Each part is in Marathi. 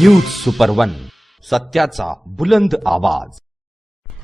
न्यूज सुपर वन सत्याचा बुलंद आवाज.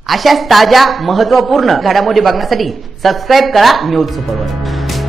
अशाच ताज्या महत्त्वपूर्ण घडामोडी बघण्यासाठी सबस्क्राईब करा न्यूज सुपरवर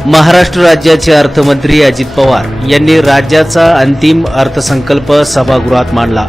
महाराष्ट्र राज्याचे अर्थमंत्री अजित पवार यांनी राज्याचा अंतिम अर्थसंकल्प सभागृहात मांडला.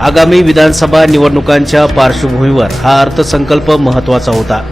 आगामी विधानसभा निवडणुकांच्या पार्श्वभूमीवर हा अर्थसंकल्प महत्त्वाचा होता.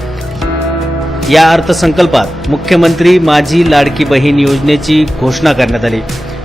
या अर्थसंकल्पात मुख्यमंत्री माझी लाडकी बहीण योजनेची घोषणा करण्यात आली.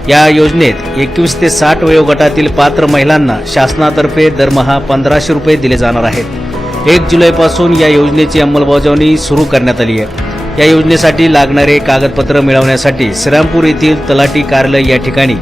या योजनेत एकवीस ते साठ वयोगटातील पात्र महिलांना शासनातर्फे दरमहा पंधराशे रुपये दिले जाणार आहेत. एक जुलैपासून या योजनेची अंमलबजावणी सुरू करण्यात आली आहे. या योजनेसाठी लागणारे कागदपत्र मिळवण्यासाठी श्रीरामपूर येथील तलाठी कार्यालय या ठिकाणी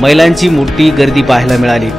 महिलांची मोठी गर्दी पाहायला मिळाली.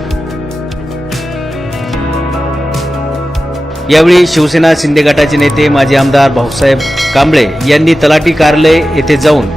यावेळी शिवसेना शिंदे गटाचे नेते माजी आमदार भाऊसाहेब कांबळे यांनी तलाठी कार्यालय येथे जाऊन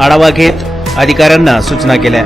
आढावा घेत अधिकाऱ्यांना सूचना केल्या.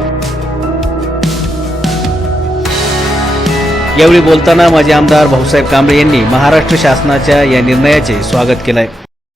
यावेळी बोलताना माजी आमदार भाऊसाहेब कांबळे यांनी महाराष्ट्र शासनाच्या या निर्णयाचे स्वागत केलंय.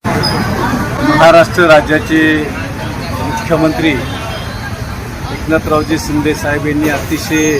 महाराष्ट्र राज्याचे मुख्यमंत्री एकनाथरावजी शिंदे साहेब यांनी अतिशय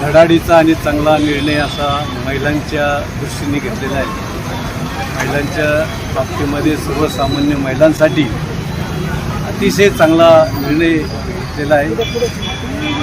धडाडीचा आणि चांगला निर्णय असा महिलांच्या दृष्टीने घेतलेला आहे. महिलांच्या बाबतीमध्ये सर्वसामान्य महिलांसाठी अतिशय चांगला निर्णय घेतलेला आहे.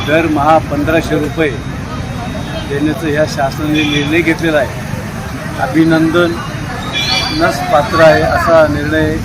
दरमहा पंधराशे रुपये देण्याचं ह्या शासनाने निर्णय घेतलेला आहे. अभिनंदन नस पात्र आहे असा निर्णय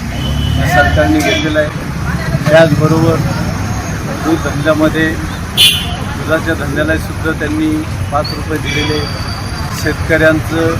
सरकारने घेतलेला आहे. त्याचबरोबर दूध धंद्यामध्ये दुधाच्या धंद्याला सुद्धा त्यांनी पाच रुपये दिलेले. शेतकऱ्यांचं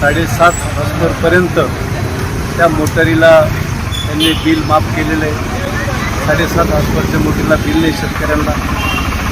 साडेसात हजारपर्यंत त्या मोटारीला त्यांनी बिल माफ केलेलं आहे. साडेसात हॉस्परच्या मोठीला बिल नाही शेतकऱ्यांना.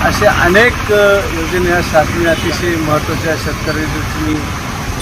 असे अनेक योजना या शासनाने अतिशय महत्त्वाच्या शेतकरी मी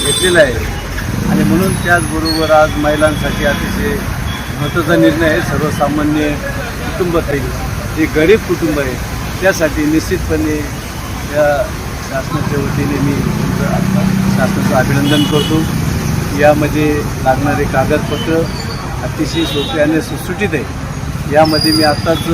घेतलेल्या आहे आणि म्हणून त्याचबरोबर आज महिलांसाठी अतिशय महत्त्वाचा निर्णय आहे. सर्वसामान्य कुटुंब जे गरीब कुटुंब आहे त्यासाठी निश्चितपणे या शासनाच्या वतीने मी शासनाचं अभिनंदन करतो. यामध्ये लागणारे कागदपत्र अतिशय सोपी आणि सुटसुटीत आहे. यामध्ये मी आत्ताच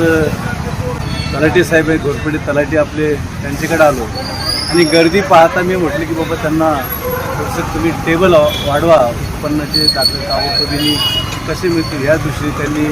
तलाठी साहेब आहे घोरपडे तलाठी आपले त्यांच्याकडे आलो. आणि गर्दी पाहता मी म्हटलं की बाबा त्यांना थोडंसं तुम्ही टेबल वाढवा उत्पन्नाचे दाखल कागदपत्रीने कसे मिळतील ह्या दृष्टीने त्यांनी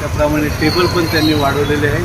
त्याप्रमाणे टेबल पण त्यांनी वाढवलेले आहे.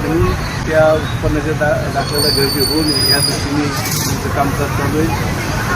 म्हणून त्या उत्पन्नाच्या दा दाखल्याला गर्दी होऊ नये या दृष्टीने त्यांचं कामकाज चालू आहे.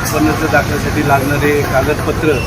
उत्पन्नाच्या दाखल्यासाठी लागणारे कागदपत्र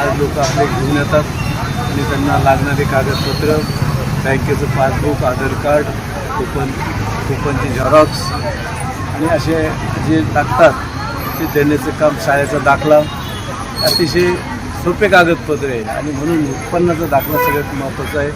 आज लोक आपले घेऊन येतात. आणि त्यांना लागणारे कागदपत्र बँकेचं पासबुक आधार कार्ड कुपन कुपनची झेरॉक्स आणि असे जे लागतात ते देण्याचं काम शाळेचा दाखला. अतिशय सोपे कागदपत्र आहे आणि म्हणून उत्पन्नाचा दाखला सगळ्यात महत्त्वाचा आहे.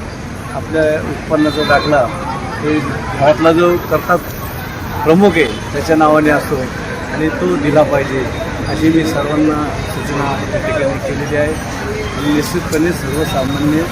आपल्या उत्पन्नाचा दाखला हे घरातला जो करतात प्रमुख आहे त्याच्या नावाने असतो आणि तो दिला पाहिजे. अशी मी सर्वांना सूचना त्या ठिकाणी केलेली आहे. आणि निश्चितपणे सर्वसामान्य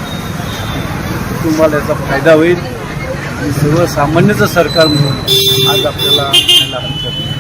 कुटुंबाला याचा फायदा होईल. आणि सर्वसामान्यचं सरकार म्हणून आज आपल्याला हरकत नाही.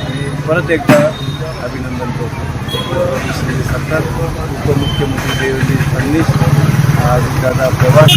आणि परत एकदा अभिनंदन करतो. शिंदे सरकार उपमुख्यमंत्री देवेंद्र फडणवीस आज दादा पवार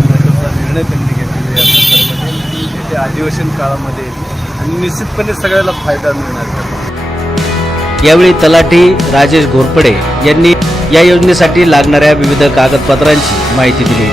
महत्त्वाचा निर्णय त्यांनी घेतलेला या सरकारमध्ये. येत्या अधिवेशन काळामध्ये आणि निश्चितपणे सगळ्याला फायदा मिळणार यावेळी तलाठी राजेश घोरपडे यांनी या योजनेसाठी लागणाऱ्या विविध कागदपत्रांची माहिती दिली.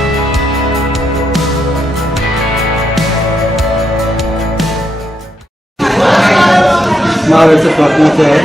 आहे.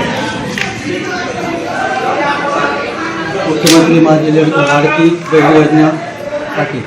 मुख्यमंत्री माझे लाडकी बहीण योजनेसाठी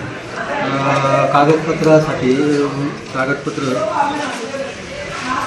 कागदपत्रासाठी कागदपत्र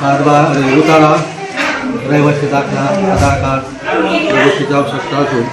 सातबा उतारा रहिवासी दाखला आधार कार्ड या गोष्टीची आवश्यकता असून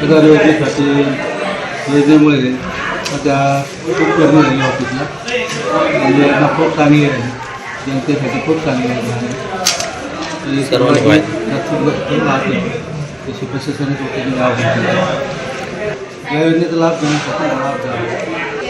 सदर योजनेसाठी योजनेमुळे सध्या खूप गर्मी झाली ऑफिसला आणि योजना खूप चांगली आहे. जनतेसाठी खूप चांगली आहे. सर्वांनी लाभ तशी प्रशासनाच्या वतीने गाव या योजनेचा लाभ घेण्यासाठी लाभ घ्यावा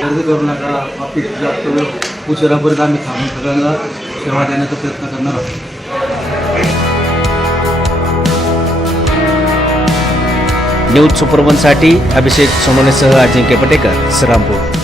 गर्दी करू नका. ऑफिस जास्त वेळ उशिरापर्यंत आम्ही थांबून सगळ्यांना सेवा देण्याचा प्रयत्न करणार आहोत. न्यूज सुपरवनसाठी अभिषेक सोनवणेसह अजिंक्य पटेकर श्रीरामपूर.